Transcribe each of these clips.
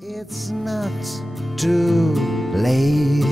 It's not too late.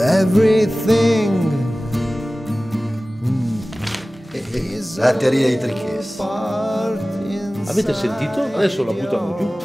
Everything is Latteria di Trichesi. apart Avete sentito? Adesso la buttano giù.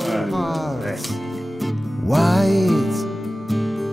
White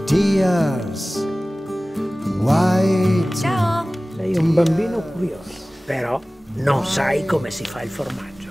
tears, white Ciao! Sei un bambino curioso, però non sai come si fa il formaggio.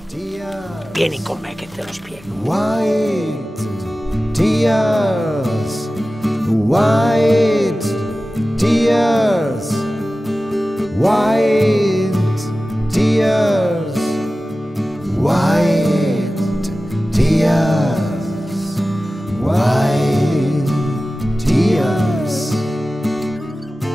Tears, Vieni con me che te lo spiego. white tears, white tears, white tears.